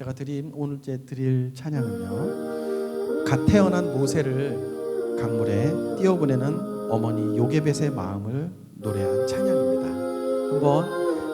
제가 드림 오늘 제 드릴 찬양은요. 갓 태어난 모세를 강물에 띄워보내는 어머니 요게벳의 마음을 노래한 찬양입니다. 한번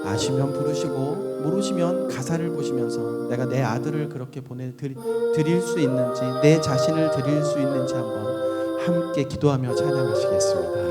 아시면 부르시고 모르시면 가사를 보시면서 내가 내 아들을 그렇게 보내 드릴 수 있는지 내 자신을 드릴 수 있는지 한번 함께 기도하며 찬양하시겠습니다.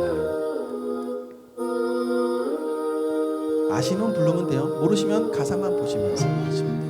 아시면 부르면 돼요. 모르시면 가사만 보시면서 하시면 됩니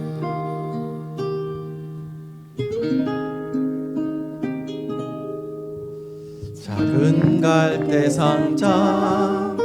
상자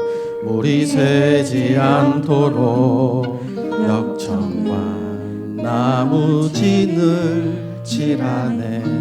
물이 새지 않도록 역청과 나무 진을 칠하네.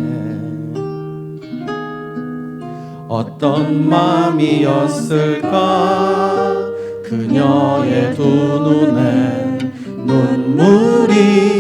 어떤 마음이었을까? 그녀의 두 눈에 눈물이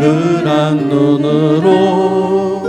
동그란 눈으로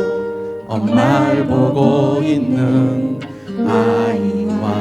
엄마를 보고 있는 아이와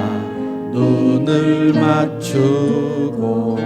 눈을 맞추고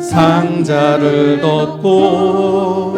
상자를 덮고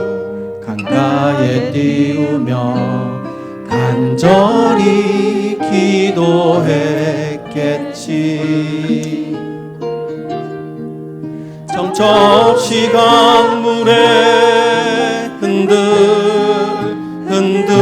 강가에 띄우며 간절히 기도했겠지 정처 없이 강물에 흔들 흔들.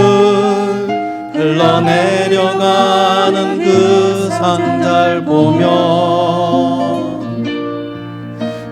흘러내려가는 그 상자를 보며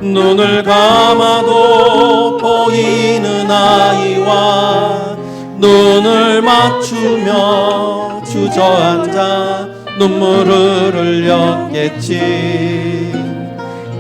눈을 감아도 보이는 아이와 눈을 맞추며 주저앉아 눈물을 흘렸겠지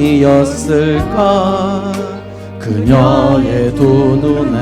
마음이었을까? 그녀의 두 눈에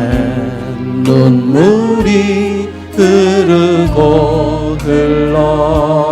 눈물이 흐르고 흘러.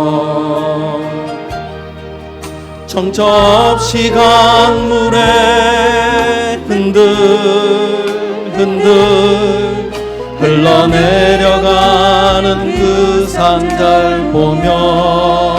정처없이 강물에 흔들 흔들 흘러내려가는 그 상자를 보며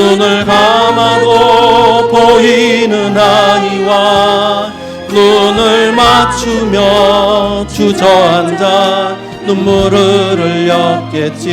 눈을 감아도 보이는 아이와 눈을 맞추며 주저앉아 눈물을 흘렸겠지.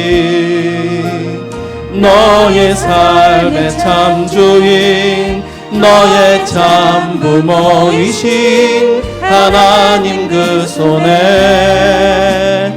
너의 삶의 참 주인 너의 참 부모이신 하나님 그 손에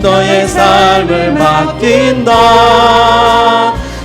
너의 삶을 맡긴다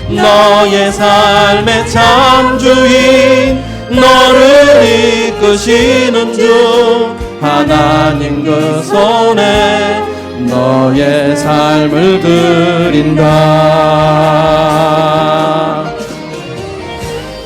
너의 삶의 참 주인 너를 이끄시는 주 하나님 그 손에 너의 삶을 드린다.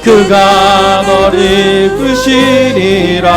그가 너를 이끄시리라.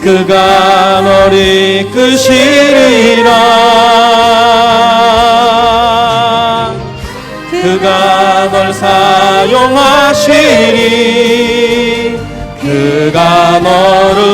그가 너를 이끄시리라 널 사용하시리. 그가 너를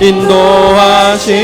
인도하시리.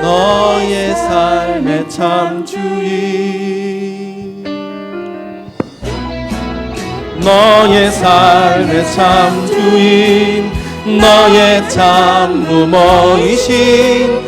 너의 삶의 참 주인. 너의 삶의 참 주인. 너의 참 부모이신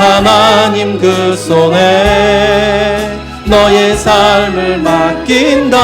하나님 그 손에 너의 삶을 맡긴다.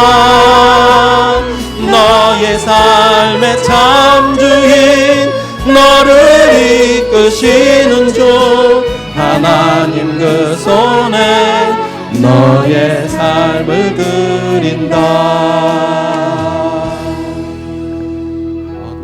너의 삶의 참 주인 너를 이끄시는 주 하나님 그 손에 너의 삶을 드린다.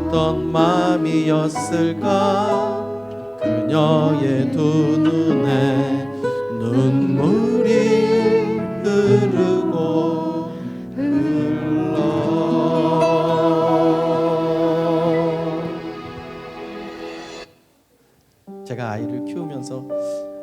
어떤 마음이었을까? 그녀의 두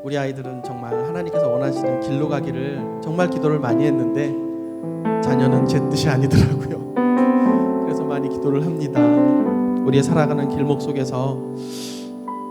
우리 아이들은 정말 하나님께서 원하시는 길로 가기를 정말 기도를 많이 했는데 자녀는 제 뜻이 아니더라고요. 그래서 많이 기도를 합니다. 우리의 살아가는 길목 속에서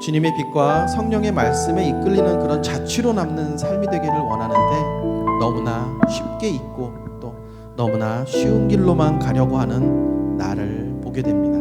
주님의 빛과 성령의 말씀에 이끌리는 그런 자취로 남는 삶이 되기를 원하는데 너무나 쉽게 잊고 또 너무나 쉬운 길로만 가려고 하는 나를 보게 됩니다.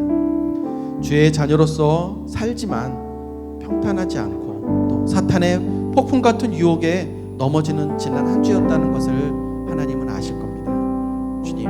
주의 자녀로서 살지만 평탄하지 않고 또 사탄의 폭풍 같은 유혹에 넘어지는 지난 한 주였다는 것을 하나님은 아실 겁니다. 주님,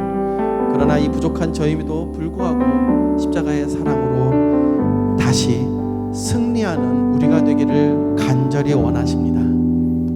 그러나 이 부족한 저임에도 불구하고 십자가의 사랑으로 다시 승리하는 우리가 되기를 간절히 원하십니다.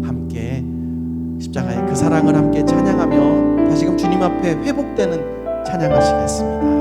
함께 십자가의 그 사랑을 함께 찬양하며 다시금 주님 앞에 회복되는 찬양하시겠습니다.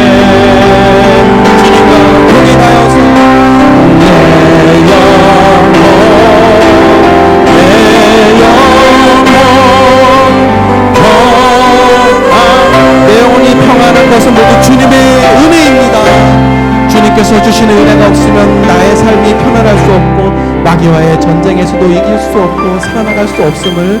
주님께서 주시는 은혜가 없으면 나의 삶이 편안할 수 없고 마귀와의 전쟁에서도 이길 수 없고 살아나갈 수 없음을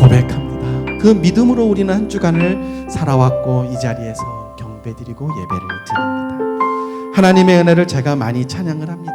고백합니다. 그 믿음으로 우리는 한 주간을 살아왔고 이 자리에서 경배드리고 예배를 드립니다. 하나님의 은혜를 제가 많이 찬양을 합니다.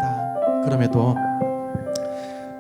그럼에도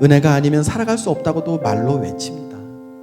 은혜가 아니면 살아갈 수 없다고도 말로 외칩니다.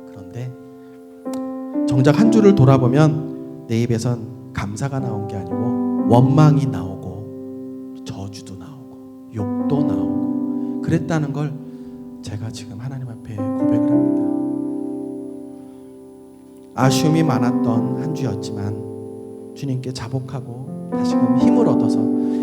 그런데 정작 한 주를 돌아보면 내 입에선 감사가 나온 게 아니고 원망이 나오 그랬다는 걸 제가 지금 하나님 앞에 고백을 합니다. 아쉬움이 많았던 한 주였지만 주님께 자복하고 다시금 힘을 얻어서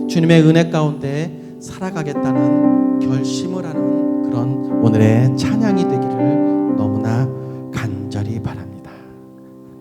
주님의 은혜 가운데 살아가겠다는 결심을 하는 그런 오늘의 찬양이 되기를 너무나 간절히 바랍니다.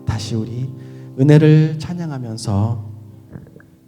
다시 우리 은혜를 찬양하면서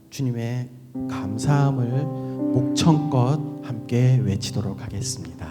주님의 감사함을 목청껏 함께 외치도록 하겠습니다.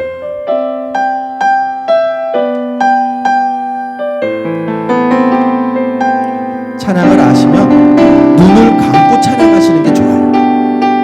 찬양을 아시면 눈을 감고 찬양하시는 게 좋아요.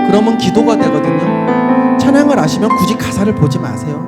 그러면 기도가 되거든요. 찬양을 아시면 굳이 가사를 보지 마세요.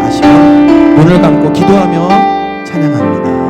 아시면 눈을 감고 기도하며 찬양합니다.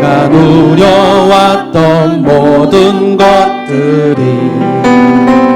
내가 누려왔던 모든 것들이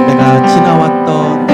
내가 지나왔던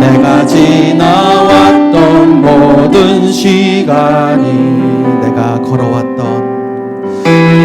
내가 지나왔던 모든 시간이 내가 걸어왔던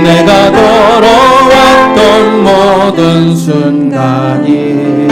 내가 걸어왔던 모든 순간이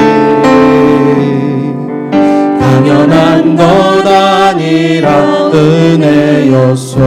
당연한 것 아니라 은혜였소.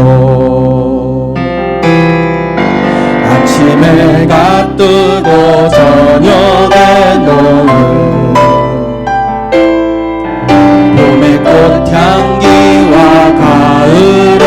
해가 뜨고 저녁에 노을 봄의 꽃향기와 가을의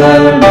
열매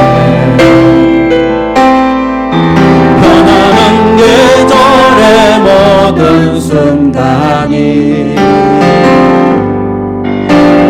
변하는 계절의 모든 순간이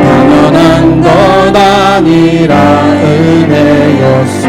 당연한 것 아니라 은혜였소.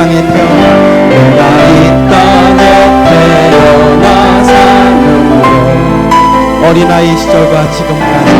땅에 태어나 내가 이 땅에 태어나 삶으로 어린아이 시절과 지금까지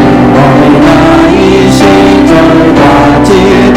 어린아이 시절과 지금까지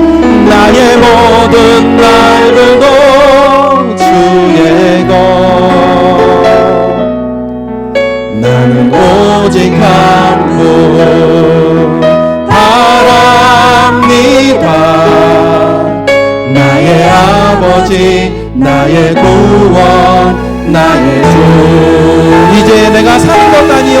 아버지 나의 구원 나의 주 이제 내가 사는 것 아니요.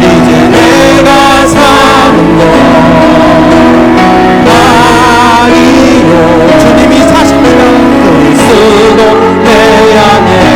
이제 내가 사는 것 아니요. 주님이 사십니다. 그리스도 내 안에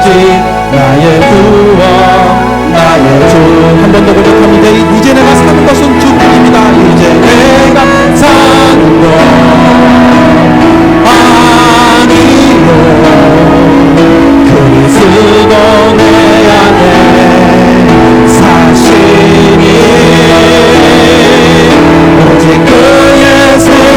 Jesus.